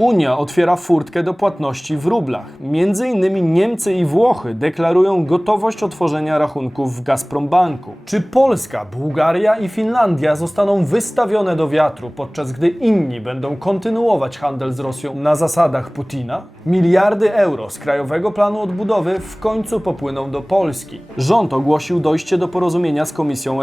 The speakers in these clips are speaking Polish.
Unia otwiera furtkę do płatności w rublach. Między innymi Niemcy i Włochy deklarują gotowość otworzenia rachunków w Gazprombanku. Czy Polska, Bułgaria i Finlandia zostaną wystawione do wiatru, podczas gdy inni będą kontynuować handel z Rosją na zasadach Putina? Miliardy euro z Krajowego Planu Odbudowy w końcu popłyną do Polski. Rząd ogłosił dojście do porozumienia z Komisją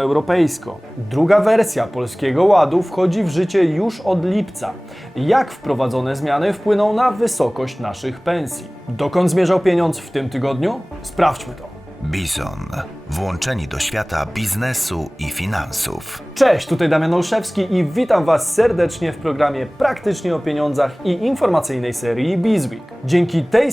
Europejską. Druga wersja Polskiego Ładu wchodzi w życie już od lipca. Jak wprowadzone zmiany wpłyną na wysokość naszych pensji? Dokąd zmierzał pieniądz w tym tygodniu? Sprawdźmy to. Bizon. Włączeni do świata biznesu i finansów. Cześć, tutaj Damian Olszewski i witam Was serdecznie w programie Praktycznie o Pieniądzach i informacyjnej serii Bizweek. Dzięki tej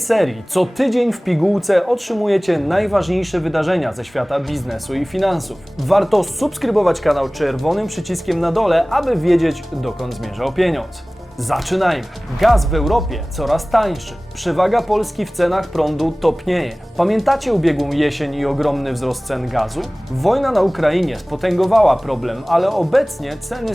serii co tydzień w pigułce otrzymujecie najważniejsze wydarzenia ze świata biznesu i finansów. Warto subskrybować kanał czerwonym przyciskiem na dole, aby wiedzieć dokąd zmierzał pieniądz. Zaczynajmy. Gaz w Europie coraz tańszy. Przewaga Polski w cenach prądu topnieje. Pamiętacie ubiegłą jesień i ogromny wzrost cen gazu? Wojna na Ukrainie spotęgowała problem, ale obecnie ceny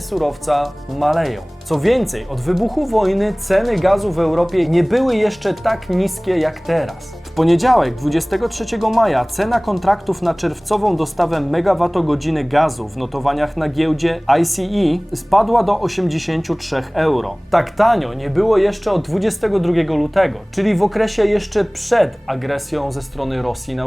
surowca maleją. Co więcej, od wybuchu wojny ceny gazu w Europie nie były jeszcze tak niskie jak teraz. Poniedziałek, 23 maja, cena kontraktów na czerwcową dostawę megawattogodziny gazu w notowaniach na giełdzie ICE spadła do 83 euro. Tak tanio nie było jeszcze od 22 lutego, czyli w okresie jeszcze przed agresją ze strony Rosji na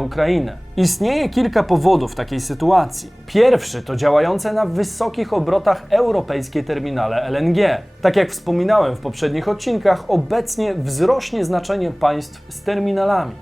Ukrainę. Istnieje kilka powodów takiej sytuacji. Pierwszy to działające na wysokich obrotach europejskie terminale LNG. Tak jak wspominałem w poprzednich odcinkach, obecnie wzrośnie znaczenie państw z terminalami.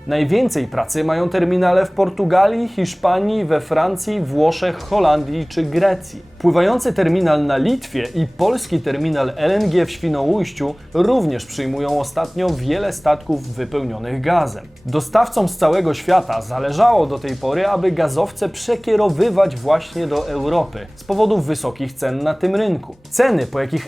Najwięcej pracy mają terminale w Portugalii, Hiszpanii, we Francji, Włoszech, Holandii czy Grecji. Pływający terminal na Litwie i polski terminal LNG w Świnoujściu również przyjmują ostatnio wiele statków wypełnionych gazem. Dostawcom z całego świata zależało do tej pory, aby gazowce przekierowywać właśnie do Europy z powodu wysokich cen na tym rynku. Ceny, po jakich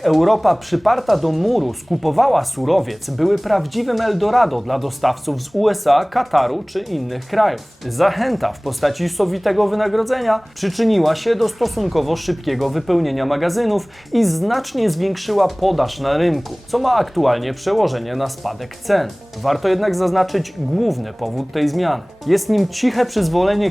Europa przyparta do muru skupowała surowiec, były prawdziwym Eldorado dla dostawców z USA, Kataru czy innych krajów. Zachęta w postaci sowitego wynagrodzenia przyczyniła się do stosunkowo szybkiego wypełnienia magazynów i znacznie zwiększyła podaż na rynku, co ma aktualnie przełożenie na spadek cen. Warto jednak zaznaczyć główny powód tej zmiany. Jest nim ciche przyzwolenie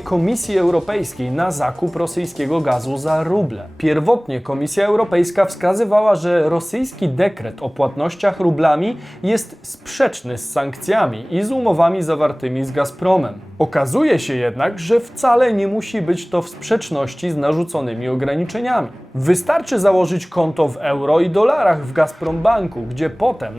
Komisji Europejskiej na zakup rosyjskiego gazu za ruble. Pierwotnie Komisja Europejska wskazywała, że rosyjski dekret o płatnościach rublami jest sprzeczny z sankcjami i z umowami zawartymi z Gazpromem. Okazuje się jednak, że wcale nie musi być to w sprzeczności z narzuconymi ograniczeniami. Wystarczy założyć konto w euro i dolarach w Gazprombanku, gdzie potem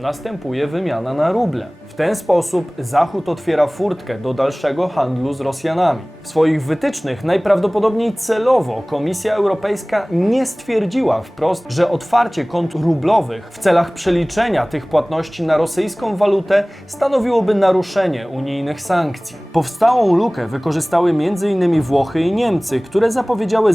następuje wymiana na ruble. W ten sposób Zachód otwiera furtkę do dalszego handlu z Rosjanami. W swoich wytycznych najprawdopodobniej celowo Komisja Europejska nie stwierdziła wprost, że otwarcie kont rublowych w celach przeliczenia tych płatności na rosyjską walutę stanowiłoby naruszenie unijnych sankcji. Powstałą lukę wykorzystały m.in. Włochy i Niemcy, które zapowiedziały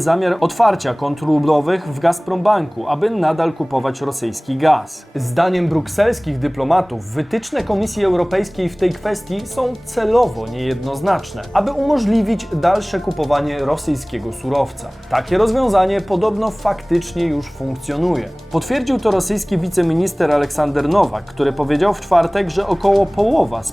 zamiar otwarcia kont rublowych w Gazprombanku, aby nadal kupować rosyjski gaz. Zdaniem brukselskich dyplomatów wytyczne Komisji Europejskiej w tej kwestii są celowo niejednoznaczne, aby umożliwić dalsze kupowanie rosyjskiego surowca. Takie rozwiązanie podobno faktycznie już funkcjonuje. Potwierdził to rosyjski wiceminister Aleksander Nowak, który powiedział w czwartek, że około połowa z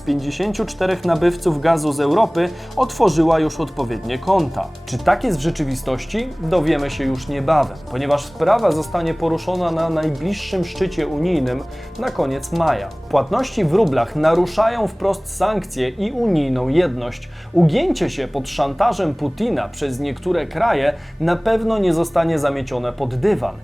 54 nabywców gazu z Europy otworzyła już odpowiednie konta. Czy tak jest w rzeczywistości? Dowiemy się już niebawem, ponieważ sprawa zostanie poruszona na najbliższym szczycie unijnym na koniec maja. Płatności w rublach naruszają wprost sankcje i unijną jedność. Ugięcie się pod szantażem Putina przez niektóre kraje na pewno nie zostanie zamiecione pod dywan.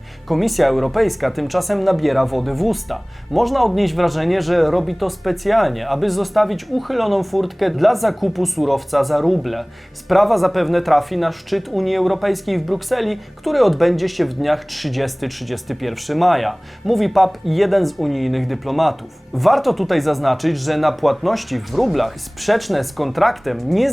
Komisja Europejska tymczasem nabiera wody w usta. Można odnieść wrażenie, że robi to specjalnie, aby zostawić uchyloną furtkę dla zakupu surowca za ruble. Sprawa zapewne trafi na szczyt Unii Europejskiej w Brukseli, który odbędzie się w dniach 30-31 maja, mówi PAP jeden z unijnych dyplomatów. Warto tutaj zaznaczyć, że na płatności w rublach sprzeczne z kontraktem nie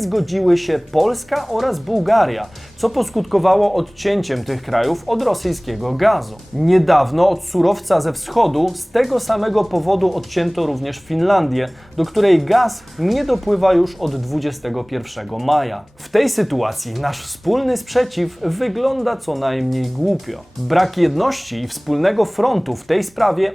zgodziły się Polska oraz Bułgaria, co poskutkowało odcięciem tych krajów od rosyjskiego gazu. Niedawno od surowca ze wschodu z tego samego powodu odcięto również Finlandię, do której gaz nie dopływa już od 21 maja. W tej sytuacji nasz wspólny sprzeciw wygląda co najmniej głupio. Brak jedności i wspólnego frontu w tej sprawie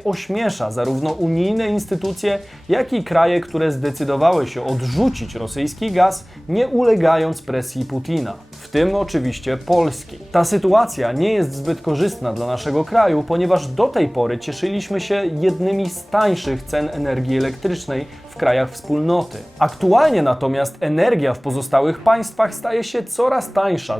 ośmiesza zarówno unijne instytucje, jak i kraje, które zdecydowały się odrzucić rosyjski gaz, nie ulegając presji Putina. W tym oczywiście Polski. Ta sytuacja nie jest zbyt korzystna dla naszego kraju, ponieważ do tej pory cieszyliśmy się jednymi z tańszych cen energii elektrycznej w krajach wspólnoty. Aktualnie natomiast energia w pozostałych państwach staje się coraz tańsza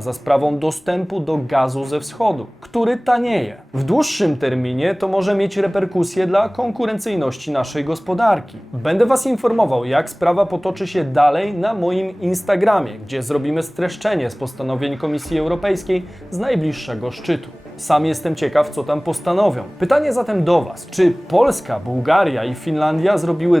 za sprawą dostępu do gazu ze wschodu, który tanieje. W dłuższym terminie to może mieć reperkusje dla konkurencyjności naszej gospodarki. Będę Was informował, jak sprawa potoczy się dalej na moim Instagramie, gdzie zrobimy streszczenie z postanowień Komisji Europejskiej z najbliższego szczytu. Sam jestem ciekaw, co tam postanowią. Pytanie zatem do Was: czy Polska, Bułgaria i Finlandia zrobiły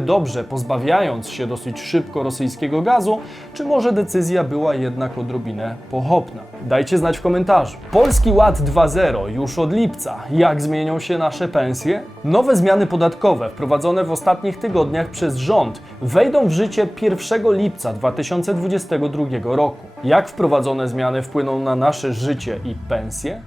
dobrze, pozbawiając się dosyć szybko rosyjskiego gazu, czy może decyzja była jednak odrobinę pochopna? Dajcie znać w komentarzu. Polski Ład 2.0 już od lipca. Jak zmienią się nasze pensje? Nowe zmiany podatkowe wprowadzone w ostatnich tygodniach przez rząd wejdą w życie 1 lipca 2022 roku. Jak wprowadzone zmiany wpłyną na nasze życie i pensje?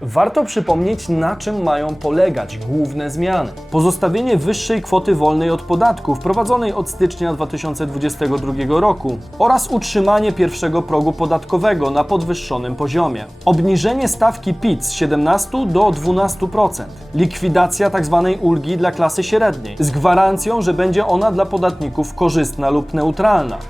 Warto przypomnieć, na czym mają polegać główne zmiany. Pozostawienie wyższej kwoty wolnej od podatku wprowadzonej od stycznia 2022 roku oraz utrzymanie pierwszego progu podatkowego na podwyższonym poziomie. Obniżenie stawki PIT z 17 do 12%. Likwidacja tzw. ulgi dla klasy średniej z gwarancją, że będzie ona dla podatników korzystna lub neutralna.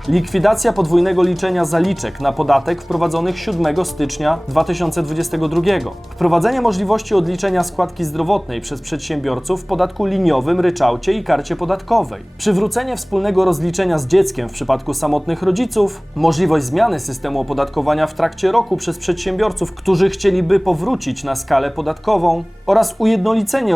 Likwidacja podwójnego liczenia zaliczek na podatek wprowadzonych 7 stycznia 2022. Wprowadzenie możliwości odliczenia składki zdrowotnej przez przedsiębiorców w podatku liniowym, ryczałcie i karcie podatkowej. Przywrócenie wspólnego rozliczenia z dzieckiem w przypadku samotnych rodziców. Możliwość zmiany systemu opodatkowania w trakcie roku przez przedsiębiorców, którzy chcieliby powrócić na skalę podatkową. Oraz ujednolicenie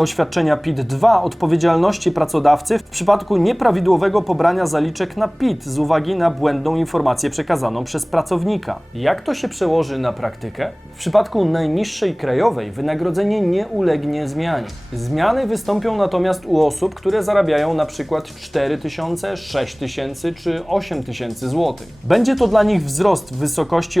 oświadczenia PIT-2 odpowiedzialności pracodawcy w przypadku nieprawidłowego pobrania zaliczek na PIT z uwagi na błędną informację przekazaną przez pracownika. Jak to się przełoży na praktykę? W przypadku najniższej krajowej wynagrodzenie nie ulegnie zmianie. Zmiany wystąpią natomiast u osób, które zarabiają na przykład 4000, 6000 czy 8000 zł. Będzie to dla nich wzrost w wysokości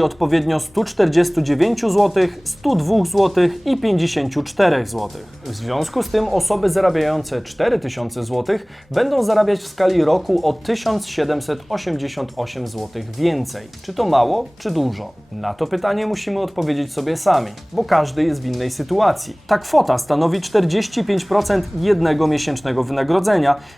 odpowiednio 149 zł, 102 zł i 54 zł. W związku z tym osoby zarabiające 4000 zł będą zarabiać w skali roku o 1788 zł więcej. Czy to mało, czy dużo? Na to pytanie musimy odpowiedzieć sobie sami, bo każdy jest w innej sytuacji. Ta kwota stanowi 45% jednego miesięcznego wynagrodzenia,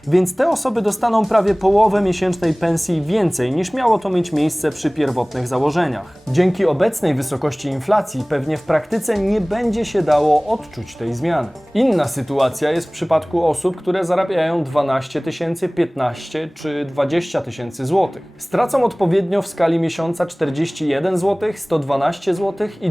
więc te osoby dostaną prawie połowę miesięcznej pensji więcej niż miało to mieć miejsce przy pierwotnych założeniach. Dzięki obecnej wysokości inflacji pewnie w praktyce nie będzie się dało odczuć tej zmiany. Inna sytuacja jest w przypadku osób, które zarabiają 12 tysięcy, 15 czy 20 tysięcy złotych. Stracą odpowiednio w skali miesiąca 41 zł, 112 zł i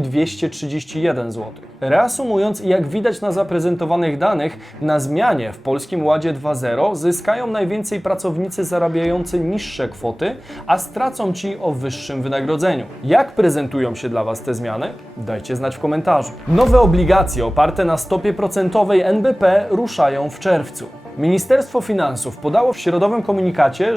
231 zł. Reasumując, jak widać na zaprezentowanych danych, na zmianie w Polskim Ładzie 2.0 zyskają najwięcej pracownicy zarabiający niższe kwoty, a stracą ci o wyższym wynagrodzeniu. Jak prezentują się dla Was te zmiany? Dajcie znać w komentarzu. Nowe obligacje oparte na stopie procentowej NBP ruszają w czerwcu. Ministerstwo Finansów podało w środowym komunikacie,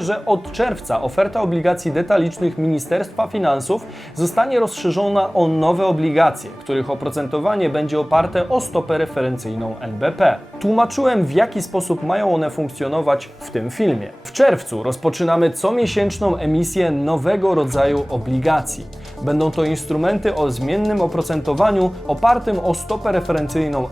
że od czerwca oferta obligacji detalicznych Ministerstwa Finansów zostanie rozszerzona o nowe obligacje, których oprocentowanie będzie oparte o stopę referencyjną NBP. Tłumaczyłem, w jaki sposób mają one funkcjonować w tym filmie. W czerwcu rozpoczynamy comiesięczną emisję nowego rodzaju obligacji. Będą to instrumenty o zmiennym oprocentowaniu opartym o stopę referencyjną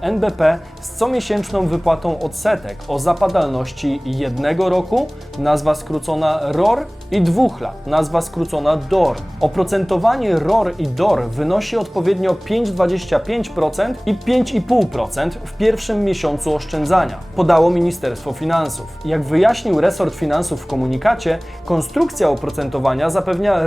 NBP z comiesięczną wypłatą odsetek o zapadalności jednego roku, nazwa skrócona ROR, i dwóch lat, nazwa skrócona DOR. Oprocentowanie ROR i DOR wynosi odpowiednio 5,25% i 5,5% w pierwszym miesiącu oszczędzania, podało Ministerstwo Finansów. Jak wyjaśnił resort finansów w komunikacie, konstrukcja oprocentowania zapewnia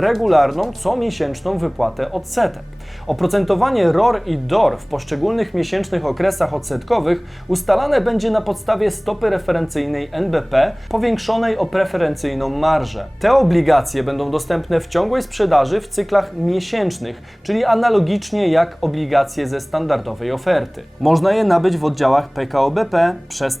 regularną, comiesięczną wypłatę odsetek. Oprocentowanie ROR i DOR w poszczególnych miesięcznych okresach odsetkowych ustalane będzie na podstawie stopy referencyjnej NBP powiększonej o preferencyjną marżę. Te obligacje będą dostępne w ciągłej sprzedaży w cyklach miesięcznych, czyli analogicznie jak obligacje ze standardowej oferty. Można je nabyć w oddziałach PKO BP, przez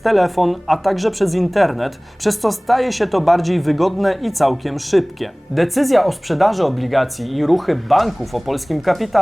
telefon, a także przez internet, przez co staje się to bardziej wygodne i całkiem szybkie. Decyzja o sprzedaży obligacji i ruchy banków o polskim kapitale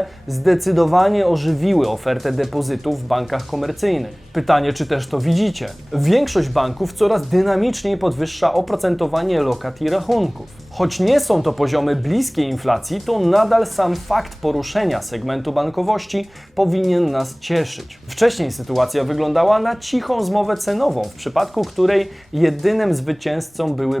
zdecydowanie ożywiły ofertę depozytów w bankach komercyjnych. Pytanie, czy też to widzicie? Większość banków coraz dynamiczniej podwyższa oprocentowanie lokat i rachunków. Choć nie są to poziomy bliskie inflacji, to nadal sam fakt poruszenia segmentu bankowości powinien nas cieszyć. Wcześniej sytuacja wyglądała na cichą zmowę cenową, w przypadku której jedynym zwycięzcą były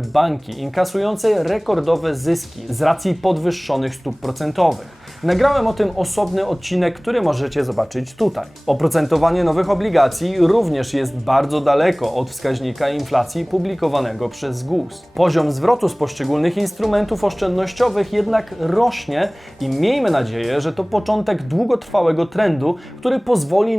banki inkasujące rekordowe zyski z racji podwyższonych stóp procentowych. Nagrałem o tym osobny odcinek, który możecie zobaczyć tutaj. Oprocentowanie nowych obligacji również jest bardzo daleko od wskaźnika inflacji publikowanego przez GUS. Poziom zwrotu z poszczególnych instrumentów oszczędnościowych jednak rośnie i miejmy nadzieję, że to początek długotrwałego trendu, który pozwoli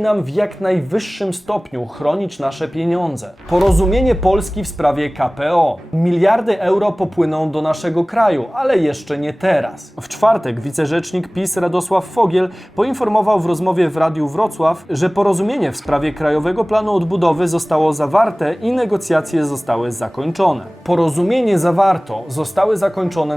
nam w jak najwyższym stopniu chronić nasze pieniądze. Porozumienie Polski w sprawie KPO. Miliardy euro popłyną do naszego kraju, ale jeszcze nie teraz. W czwartek wicerzecznik PiS Radosław Fogiel poinformował w rozmowie w Radiu Wrocław, że porozumienie w sprawie Krajowego Planu Odbudowy zostało zawarte i negocjacje zostały zakończone. Porozumienie zawarto, zostały zakończone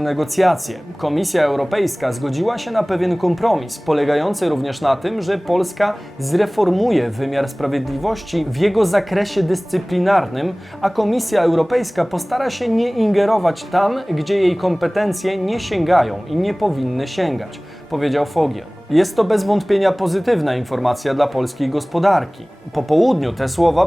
negocjacje. Komisja Europejska zgodziła się na pewien kompromis, polegający również na tym, że Polska zreformuje wymiar sprawiedliwości w jego zakresie dyscyplinarnym, a Komisja Europejska postara się nie ingerować tam, gdzie jej kompetencje nie sięgają i nie powinny sięgać, powiedział Fogiel. Jest to bez wątpienia pozytywna informacja dla polskiej gospodarki. Po południu te słowa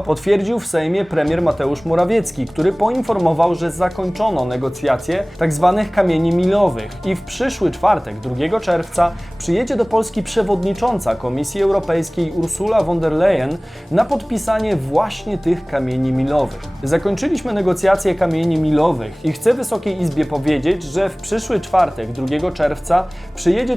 potwierdził w Sejmie premier Mateusz Morawiecki, który poinformował, że zakończono negocjacje tzw. kamieni milowych i w przyszły czwartek, 2 czerwca, przyjedzie do Polski przewodnicząca Komisji Europejskiej Ursula von der Leyen na podpisanie właśnie tych kamieni milowych. Zakończyliśmy negocjacje kamieni milowych i chcę Wysokiej Izbie powiedzieć, że w przyszły czwartek, 2 czerwca, przyjedzie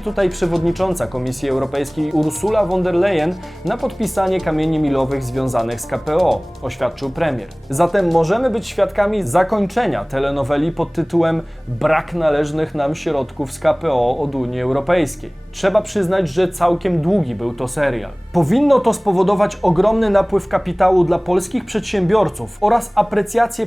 tutaj przewodnicząca Komisji Europejskiej Ursula von der Leyen na podpisanie kamieni milowych związanych z KPO, oświadczył premier. Zatem możemy być świadkami zakończenia telenoweli pod tytułem Brak należnych nam środków z KPO od Unii Europejskiej. Trzeba przyznać, że całkiem długi był to serial. Powinno to spowodować ogromny napływ kapitału dla polskich przedsiębiorców oraz aprecjację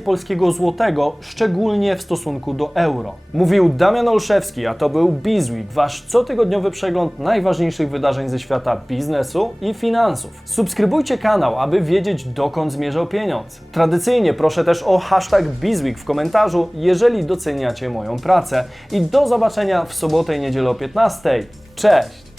polskiego złotego, szczególnie w stosunku do euro. Mówił Damian Olszewski, a to był Bizweek, wasz cotygodniowy przegląd najważniejszych wydarzeń ze świata biznesu i finansów. Subskrybujcie kanał, aby wiedzieć dokąd zmierzał pieniądz. Tradycyjnie proszę też o hashtag Bizweek w komentarzu, jeżeli doceniacie moją pracę. I do zobaczenia w sobotę i niedzielę o 15. Cześć!